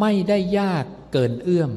ไม่ได้ยากเกินเอื้อม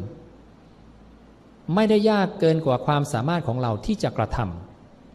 ไม่ได้ยากเกินกว่าความสามารถของเราที่จะกระท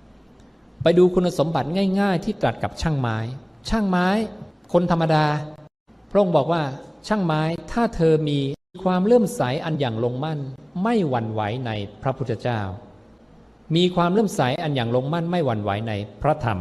ำไปดูคุณสมบัติง่าย ๆ ที่ตรัสกับช่างไม้ ช่างไม้ คนธรรมดา พระองค์บอกว่าช่างไม้ถ้าเธอมีความเลื่อมใสอันอย่างลงมั่น ไม่หวั่นไหวในพระพุทธเจ้า มีความเลื่อมใสอันอย่างลงมั่น ไม่หวั่นไหวในพระธรรม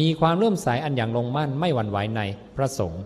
มีความเลื่อมใสอันอย่างลงมั่น ไม่หวั่นไหวในพระสงฆ์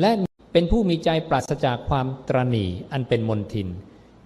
และ เป็นผู้มีใจปราศจากความตรณีอันเป็นมนทิน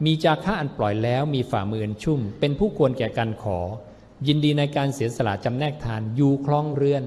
มีจาคะอันปล่อยแล้วมีฝ่ามืออันชุ่ม เป็นผู้ควรแก่การขอ ยินดีในการเสียสละจำแนกทานอยู่คลองเรือน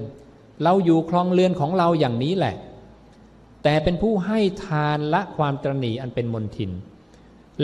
เราอยู่คลองเรือนของเราอย่างนี้แหละ แต่เป็นผู้ให้ทานละความตรณีอันเป็นมนทิน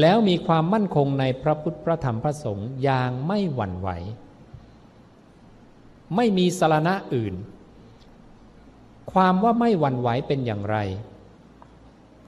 แล้วมีความมั่นคงในพระพุทธพระธรรมพระสงฆ์อย่างไม่หวั่นไหว ไม่มีสารณะอื่น ความว่าไม่หวั่นไหวเป็นอย่างไร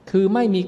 คือไม่มี